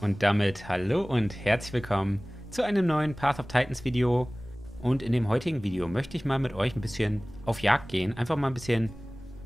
Und damit hallo und herzlich willkommen zu einem neuen Path of Titans Video. Und in dem heutigen Video möchte ich mal mit euch ein bisschen auf Jagd gehen. Einfach mal ein bisschen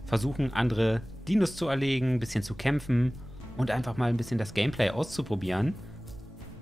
versuchen, andere Dinos zu erlegen, ein bisschen zu kämpfen und einfach mal ein bisschen das Gameplay auszuprobieren.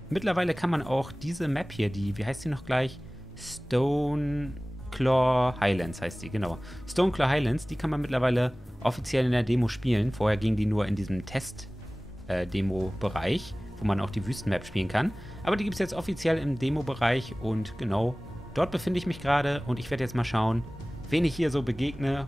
Mittlerweile kann man auch diese Map hier, die, wie heißt sie noch gleich? Stone Claw Highlands heißt die, genau. Stone Claw Highlands, die kann man mittlerweile offiziell in der Demo spielen. Vorher ging die nur in diesem Test-Demo-Bereich, äh, wo man auch die Wüstenmap spielen kann. Aber die gibt es jetzt offiziell im Demo-Bereich und genau dort befinde ich mich gerade und ich werde jetzt mal schauen, wen ich hier so begegne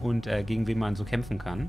und äh, gegen wen man so kämpfen kann.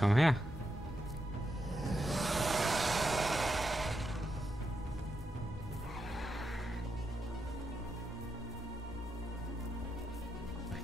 Komm her.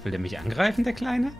Will der mich angreifen, der Kleine?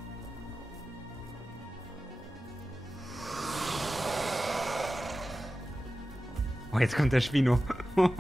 Oh, jetzt kommt der Spino. oh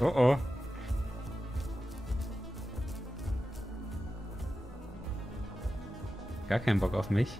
oh. Gar keinen Bock auf mich.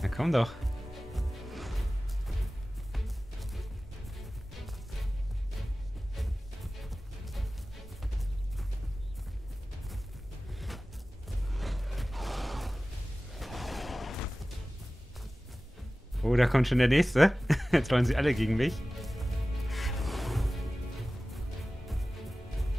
Na komm doch. Oh, da kommt schon der nächste. Jetzt wollen sie alle gegen mich.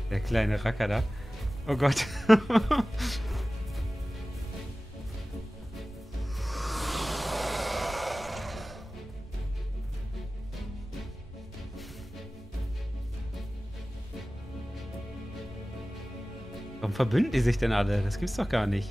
Der kleine Racker da. Oh Gott. Warum verbünden die sich denn alle? Das gibt's doch gar nicht.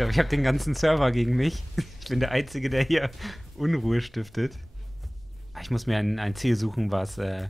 Glaube, ich habe den ganzen Server gegen mich. Ich bin der Einzige, der hier Unruhe stiftet. Ah, ich muss mir ein, ein Ziel suchen, was äh,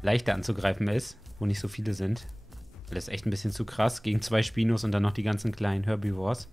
leichter anzugreifen ist, wo nicht so viele sind. Weil das ist echt ein bisschen zu krass. Gegen zwei Spinos und dann noch die ganzen kleinen Herbivores.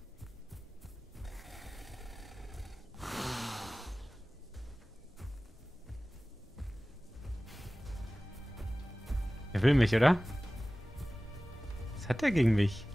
Er will mich, oder? Was hat er gegen mich?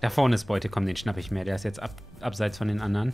Da vorne ist Beute, komm, den schnapp ich mir. Der ist jetzt ab, abseits von den anderen.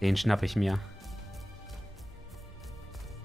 Den schnapp ich mir.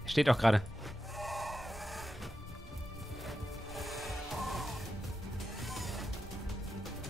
Steht auch gerade.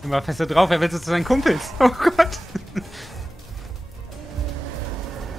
Immer fester drauf, er will zu seinen Kumpels. Oh Gott.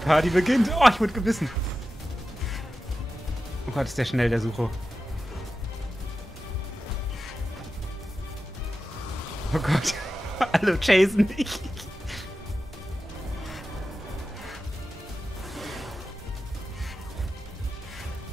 Party beginnt. Oh, ich wurde gebissen. Oh Gott, ist der schnell, der Sucho. Oh Gott. Chasen mich.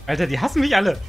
Alter, die hassen mich alle.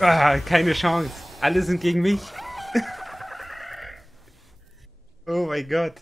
Ah, keine Chance. Alle sind gegen mich. oh mein Gott.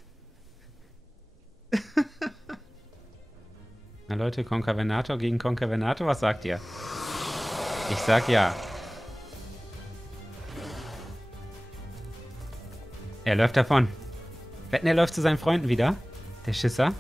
Na Leute, Concavenator gegen Concavenator, was sagt ihr? Ich sag ja. Er läuft davon. Wetten, er läuft zu seinen Freunden wieder? Der Schisser.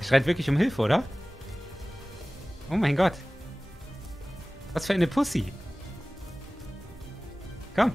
Er schreit wirklich um Hilfe, oder? Oh mein Gott. Was für eine Pussy. Komm.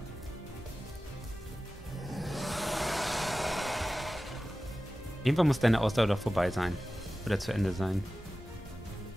Irgendwann muss deine Ausdauer doch vorbei sein. Oder zu Ende sein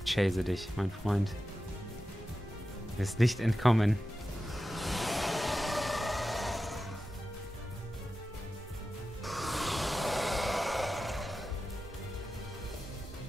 chase dich, mein Freund. Du wirst nicht entkommen.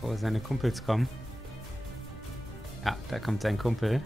Oh, seine Kumpels kommen. Ja, da kommt sein Kumpel.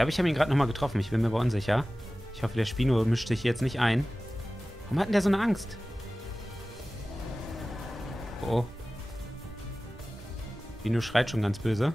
Glaube, ich habe ihn gerade nochmal getroffen. Ich bin mir aber unsicher. Ich hoffe, der Spino mischt sich jetzt nicht ein. Warum hat denn der so eine Angst? Oh. Dino schreit schon ganz böse.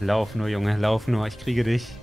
Lauf nur, Junge, lauf nur. Ich kriege dich.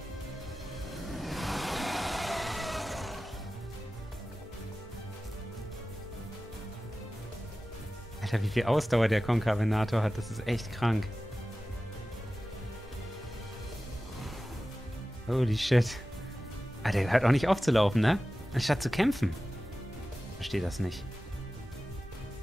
Alter, wie viel Ausdauer der Konkavenator hat. Das ist echt krank. Holy shit. Ah, der hört auch nicht aufzulaufen, ne? Anstatt zu kämpfen. Verstehe das nicht.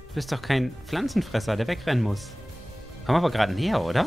Du bist doch kein Pflanzenfresser, der wegrennen muss. Komm aber gerade näher, oder?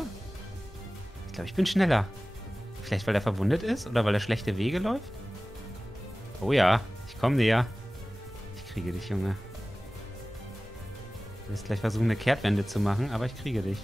Ich glaube, ich bin schneller. Vielleicht, weil er verwundet ist? Oder weil er schlechte Wege läuft? Oh ja, ich komme näher. Ich kriege dich, Junge. Du wirst gleich versuchen, eine Kehrtwende zu machen, aber ich kriege dich.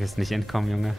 Wirst nicht entkommen, Junge.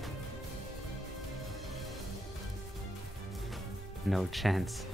No chance.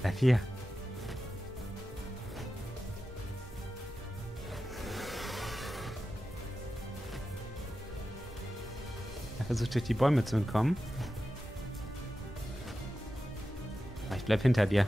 Bleib hier. Er versucht durch die Bäume zu entkommen. Aber ich bleib hinter dir.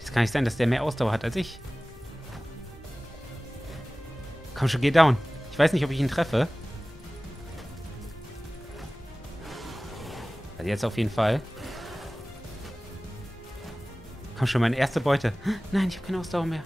Es kann nicht sein, dass der mehr Ausdauer hat als ich. Komm schon, geh down. Ich weiß nicht, ob ich ihn treffe. Also jetzt auf jeden Fall. Komm schon, meine erste Beute. Nein, ich habe keine Ausdauer mehr.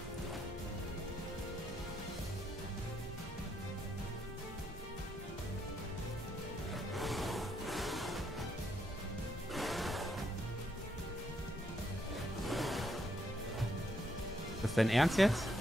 Ist das dein Ernst jetzt?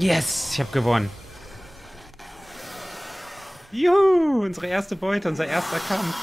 Yes, ich habe gewonnen. Juhu, unsere erste Beute, unser erster Kampf.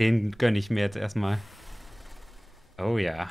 Den gönne ich mir jetzt erstmal. Oh ja,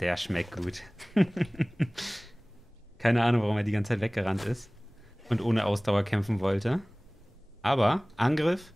der schmeckt gut. Keine Ahnung, warum er die ganze Zeit weggerannt ist und ohne Ausdauer kämpfen wollte. Aber Angriff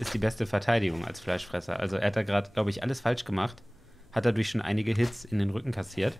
ist die beste Verteidigung als Fleischfresser. Also er hat da gerade, glaube ich, alles falsch gemacht. Hat dadurch schon einige Hits in den Rücken kassiert.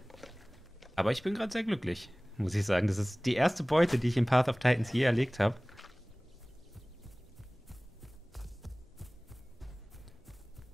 Aber ich bin gerade sehr glücklich muss ich sagen. Das ist die erste Beute, die ich in Path of Titans je erlegt habe.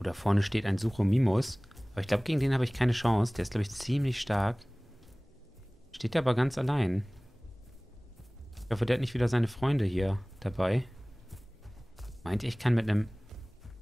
Oh, da vorne steht ein Suchomimus. Aber ich glaube, gegen den habe ich keine Chance. Der ist, glaube ich, ziemlich stark. Steht aber ganz allein. Ich hoffe, der hat nicht wieder seine Freunde hier dabei. Meint ihr, ich kann mit einem...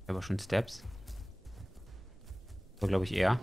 Aber schon Steps. So glaube ich eher.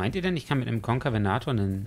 Meint ihr denn, ich kann mit einem Conker Venator einen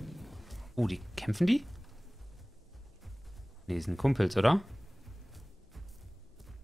Oh, die kämpfen die? Ne, sind Kumpels, oder?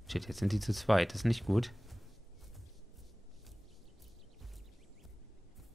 Shit, jetzt sind die zu zweit. Das ist nicht gut.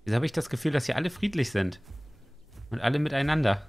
Wieso habe ich das Gefühl, dass hier alle friedlich sind? Und alle miteinander.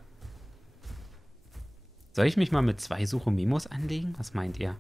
Soll ich mich mal mit zwei Suchomimos anlegen? Was meint ihr?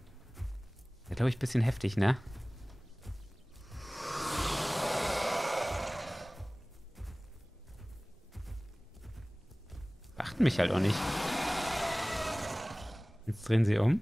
Ja, glaube ich, ein bisschen heftig, ne? Beachten mich halt auch nicht. Jetzt drehen sie um.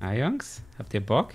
Ah, Jungs, habt ihr Bock?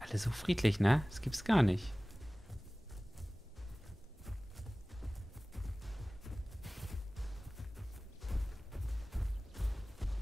Alle so friedlich, ne? Das gibt's gar nicht.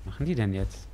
Was machen die denn jetzt?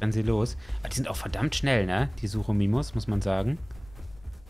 Rennen sie los. Aber die sind auch verdammt schnell, ne? Die Suchomimos, muss man sagen.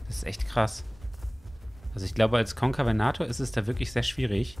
Das ist echt krass. Also ich glaube, als Konkavenator ist es da wirklich sehr schwierig.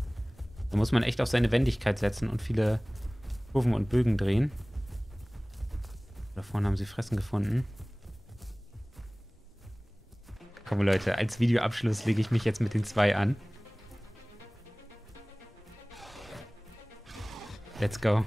Da muss man echt auf seine Wendigkeit setzen und viele Kurven und Bögen drehen. Da vorne haben sie Fressen gefunden. Komm Leute, als Videoabschluss lege ich mich jetzt mit den zwei an. Let's go.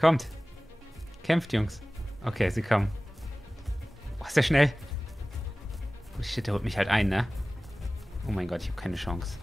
Kommt. Kämpft, Jungs. Okay, sie kommen. Oh, ist der schnell. Oh shit, der holt mich halt ein, ne? Oh mein Gott, ich habe keine Chance.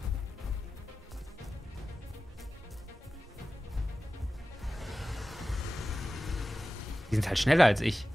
Die sind halt schneller als ich.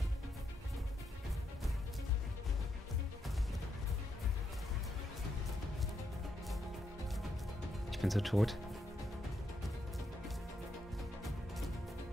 Ich bin so tot.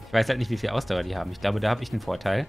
ich weiß halt nicht, wie viel Ausdauer die haben. Ich glaube, da habe ich einen Vorteil.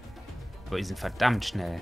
Aber die sind verdammt schnell.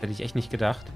Hätte ich echt nicht gedacht.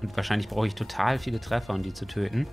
Und wahrscheinlich brauche ich total viele Treffer, um die zu töten.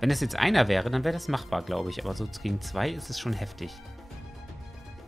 Wenn es jetzt einer wäre, dann wäre das machbar, glaube ich. Aber so gegen zwei ist es schon heftig.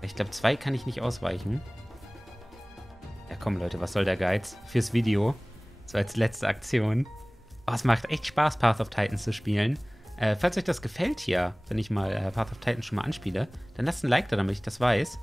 Ich glaube, zwei kann ich nicht ausweichen. Ja, komm, Leute, was soll der Geiz? Fürs Video. So als letzte Aktion. Oh, es macht echt Spaß, Path of Titans zu spielen. Äh, falls euch das gefällt hier, wenn ich mal äh, Path of Titans schon mal anspiele, dann lasst ein Like da, damit ich das weiß.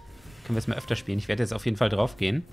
Können wir es mal öfter spielen. Ich werde jetzt auf jeden Fall drauf gehen.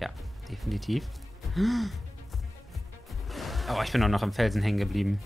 Ja, definitiv. Oh, ich bin auch noch am Felsen hängen geblieben.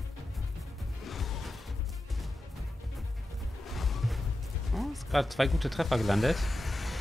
Oh, ist gerade zwei gute Treffer gelandet.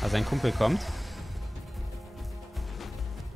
Also ein Kumpel kommt.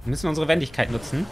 Wir müssen unsere Wendigkeit nutzen.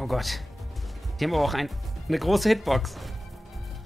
Oh Gott. Die haben aber auch ein, eine große Hitbox.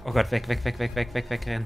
Oh Gott, weg, weg, weg, weg, weg, weg, weg, rennen.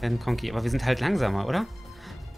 Rennen, Conky. Aber wir sind halt langsamer, oder?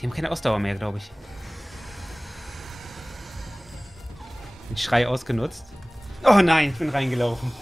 Die haben keine Ausdauer mehr, glaube ich. Den Schrei ausgenutzt. Oh nein, ich bin reingelaufen.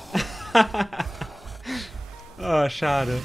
oh, schade.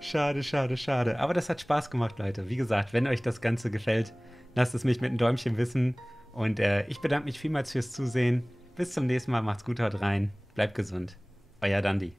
Schade, schade, schade. Aber das hat Spaß gemacht, Leute. Wie gesagt, wenn euch das Ganze gefällt, lasst es mich mit einem Däumchen wissen. Und äh, ich bedanke mich vielmals fürs Zusehen. Bis zum nächsten Mal. Macht's gut, haut rein. Bleibt gesund. Euer Dandy.